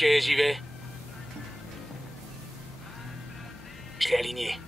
Ok, j'y vais. Je l'ai aligné.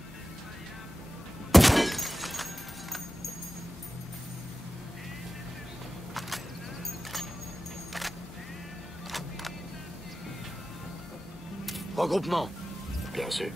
Regroupement. Bien sûr.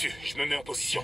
Je me mets en position.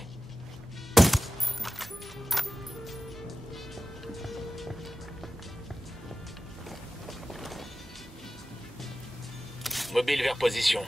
Mobile vers position.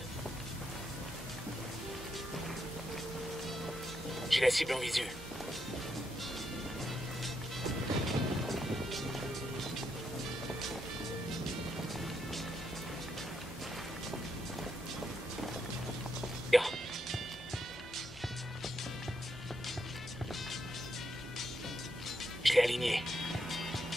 J'ai la cible en visu.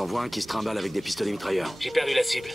J'en vois un qui se trimballe avec des pistolets mitrailleurs. J'ai perdu la cible.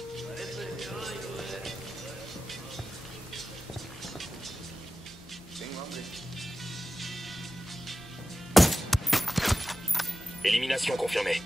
Élimination confirmée.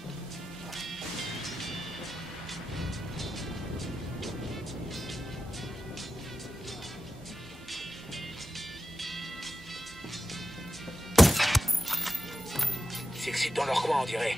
Ils s'excitent dans leur coin, on dirait.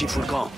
Le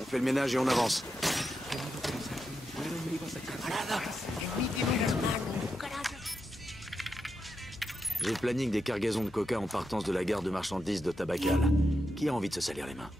On fait le ménage et on avance. J'ai planning des cargaisons de coca en partance de la gare de marchandises de Tabacal. Qui a envie de se salir les mains?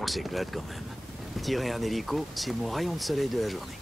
Qu'on s'éclate quand même. Tirer un hélico, c'est mon rayon de soleil de la journée.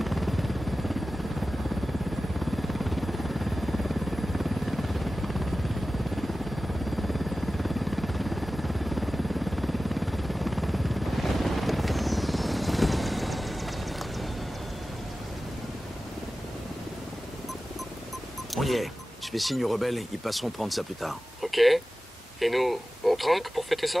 On y est. Je fais signe aux rebelles, ils passeront prendre ça plus tard. Ok. Et nous, on trinque pour fêter ça?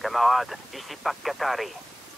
Camarades, ici Pac Katari.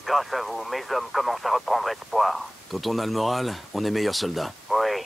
Grâce à vous, mes hommes commencent à reprendre espoir. Quand on a le moral, on est meilleur soldat. Oui,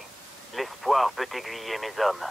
l'espoir peut aiguiller mes hommes.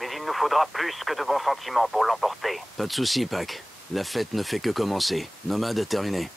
Mais il nous faudra plus que de bons sentiments pour l'emporter. Pas de soucis, Pac. La fête ne fait que commencer. Nomade terminé.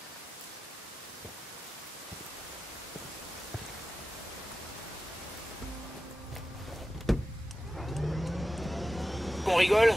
Qu'on rigole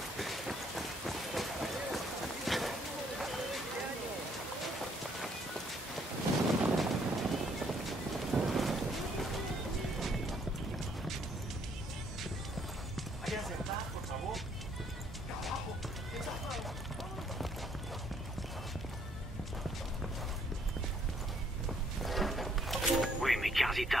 Oui, mais Karzita,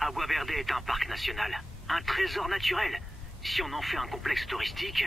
Agua Verde est un parc national. Un trésor naturel. Si on en fait un complexe touristique...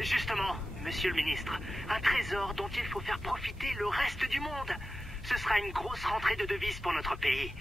Justement, monsieur le ministre, un trésor dont il faut faire profiter le reste du monde. Ce sera une grosse rentrée de devises pour notre pays.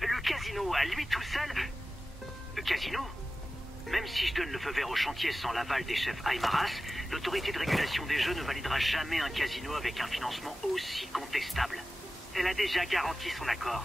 Le casino, à lui tout seul... Le casino Même si je donne le feu vert au chantier sans l'aval des chefs Aymaras, l'autorité de régulation des jeux ne validera jamais un casino avec un financement aussi contestable. Elle a déjà garanti son accord.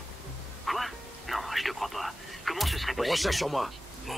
Quoi? Non, je te crois pas. Comment ce serait possible? Recherche sur moi.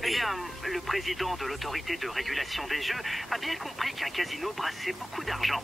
Eh bien, le président de l'autorité de régulation des jeux a bien compris qu'un casino brassait beaucoup d'argent.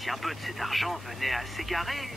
Si un peu de cet argent venait à s'égarer,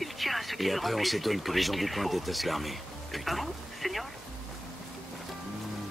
il tient à ce qu'il Et après, on s'étonne les que les gens du coin détestent l'armée. Putain. vous, Seigneur?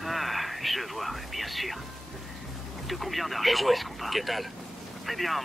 Ah, je vois, bien sûr. De combien d'argent est-ce qu'on parle qu'est-ce que Eh bien,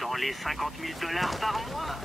dans les 50 000 dollars par mois,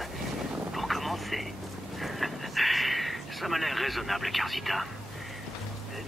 pour commencer. Ça m'a l'air raisonnable, Karzita.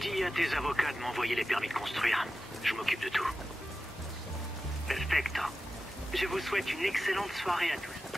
Dis à tes avocats de m'envoyer les permis de construire. Je m'occupe de tout. Perfecto. Je vous souhaite une excellente soirée à tous.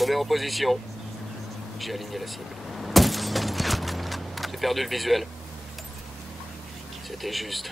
Me mets en position. J'ai aligné la cible. J'ai perdu le visuel. C'était juste.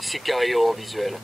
Sicario en visuel.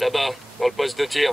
Là-bas, dans le poste de tir.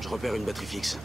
Je repère une batterie fixe.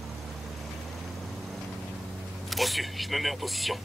Reçu, je me mets en position.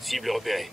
Cible repérée.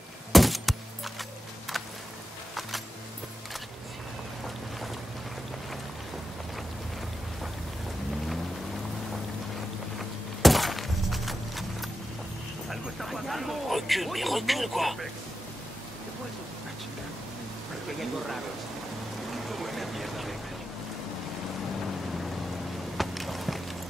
Recule, mais recule quoi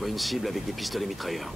Vois une cible avec des pistolets mitrailleurs.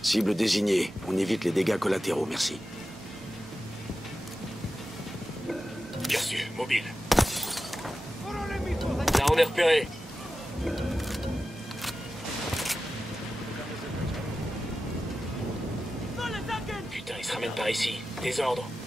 Cible désignée. On évite les dégâts collatéraux, merci.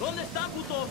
Désordre.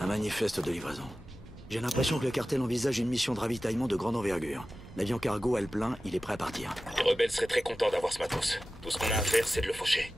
Un manifeste de livraison. J'ai l'impression que le cartel envisage une mission de ravitaillement de grande envergure. L'avion cargo a le plein, il est prêt à partir. Les rebelles seraient très contents d'avoir ce matos. Tout ce qu'on a à faire, c'est de le faucher.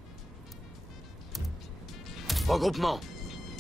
Regroupement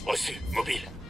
Reçu. Mobile.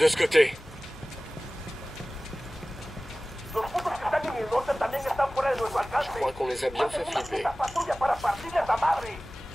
De nuestro alcance. Je crois qu'on les a bien fait flipper.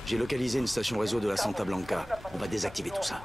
J'ai localisé une station réseau de la Santa Blanca. On va désactiver tout ça.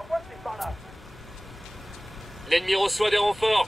L'ennemi reçoit des renforts.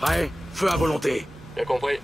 Prêt? Feu à volonté Bien compris.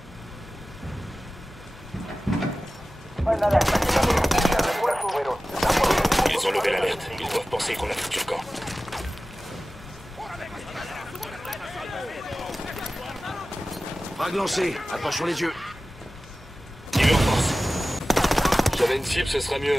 Ils ont levé l'alerte. Ils doivent penser qu'on a foutu le camp. Frag lancé Attention les yeux. J'avais une cible, ce sera mieux.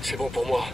C'est bon pour moi.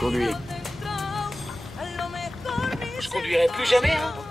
Conduis. Je conduirai plus jamais, hein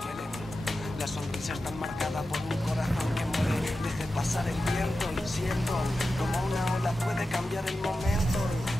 cambiar el momento.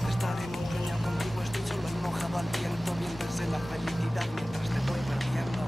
Estar en un sueño contigo estoy solo enojado al viento, viéndose la felicidad mientras te voy perdiendo.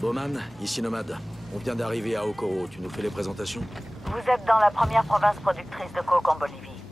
Bowman, ici Nomade. On vient d'arriver à Okoro. Tu nous fais les présentations? Vous êtes dans la première province productrice de coke en Bolivie.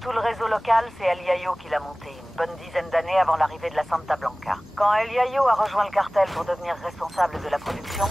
Tout le réseau local, c'est El Yayo qui l'a monté, une bonne dizaine d'années avant l'arrivée de la Santa Blanca. Quand El Yayo a rejoint le cartel pour devenir responsable de la production,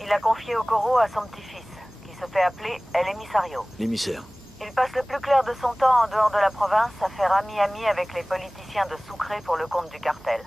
il a confié Okoro à son petit-fils, se fait appeler El. L'émissaire. Il passe le plus clair de son temps en dehors de la province à faire ami-ami avec les politiciens de Sucre pour le compte du cartel.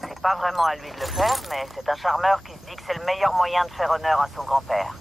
C'est pas vraiment à lui de le faire, mais c'est un charmeur qui se dit que c'est le meilleur moyen de faire honneur à son grand-père.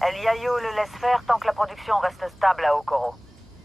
El Yayo le laisse faire tant que la production reste stable à Okoro.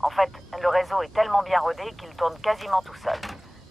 En fait, le réseau est tellement bien rodé qu'il tourne quasiment tout seul.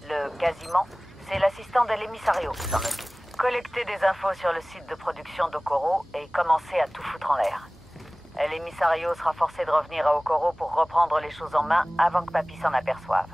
Le quasiment, c'est l'assistant de l'émissario qui s'en occupe. Collecter des infos sur le site de production d'Okoro et commencer à tout foutre en l'air. El Emissario sera forcé de revenir à Okoro pour reprendre les choses en main avant que Papy s'en aperçoive.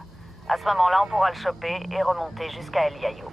À ce moment-là, on pourra le choper et remonter jusqu'à El Yayo.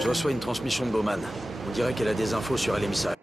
Je reçois une transmission de Bowman. On dirait qu'elle a des infos sur l'émissaire.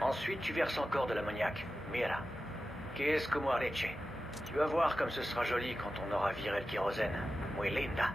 Ensuite, tu verses encore de l'ammoniac. Mira. Qu'est-ce que moi leche Tu vas voir comme ce sera joli quand on aura viré le kérosène. Muy linda.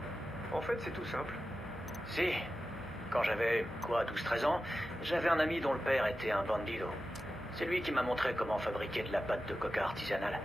En fait, c'est tout simple. Si. Quand j'avais, quoi, 12-13 ans, j'avais un ami dont le père était un bandido. C'est lui qui m'a montré comment fabriquer de la pâte de coca artisanale.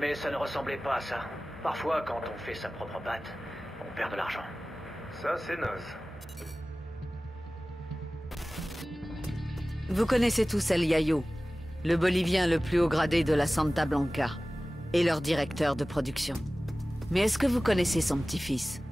Mais ça ne ressemblait pas à ça. Parfois, quand on fait sa propre pâte, on perd de l'argent. Ça, c'est naze. Vous connaissez tous El Yayo, le Bolivien le plus haut gradé de la Santa Blanca, et leur directeur de production. Mais est-ce que vous connaissez son petit-fils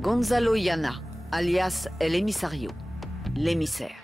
Gonzalo Yana, alias El Emisario, l'émissaire.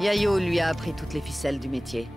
Yayo lui a appris toutes les ficelles du métier.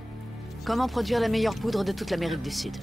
Comment produire la meilleure poudre de toute l'Amérique du Sud?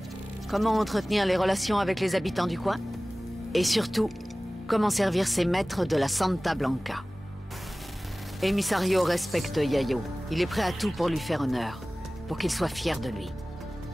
Comment entretenir les relations avec les habitants du coin? Et surtout, comment servir ses maîtres de la Santa Blanca? Emisario respecte Yayo. Il est prêt à tout pour lui faire honneur, pour qu'il soit fier de lui.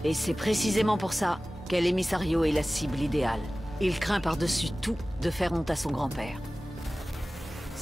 Et c'est précisément pour ça qu'El Emisario est la cible idéale. Il craint par-dessus tout de faire honte à son grand-père.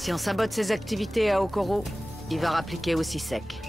Si on sabote ses activités à Okoro, il va rappliquer aussi sec.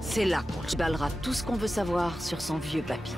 C'est là qu'on balera tout ce qu'on veut savoir sur son vieux papy.